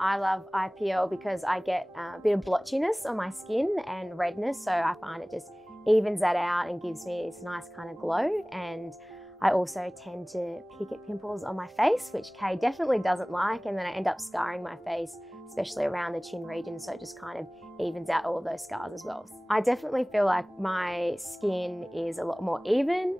I love IPL because I get uh, a bit of blotchiness on my skin and redness, so I find it just evens that out and gives me this nice kind of glow. And I also tend to pick at pimples on my face, which Kay definitely doesn't like, and then I end up scarring my face, especially around the chin region, so it just kind of evens out all of those scars as well. I definitely feel like my skin is a lot more even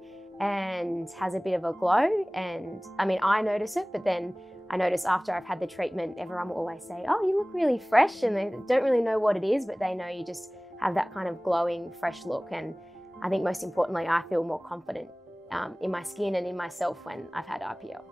and has a bit of a glow, and I mean, I notice it, but then I notice after I've had the treatment, everyone will always say, Oh, you look really fresh. And they don't really know what it is, but they know you just have that kind of glowing, fresh look. And I think most importantly, I feel more confident um, in my skin and in myself when I've had IPL.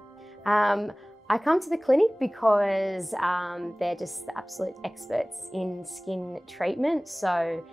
Um, I come to the clinic because um, they're just the absolute experts in skin treatment. So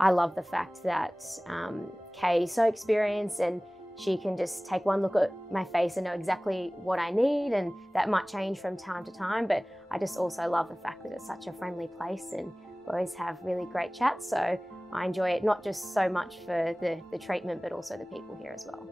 I love the fact that um, Kay is so experienced and she can just take one look at my face and know exactly what I need, and that might change from time to time. But I just also love the fact that it's such a friendly place and we always have really great chats. So I enjoy it not just so much for the, the treatment, but also the people here as well.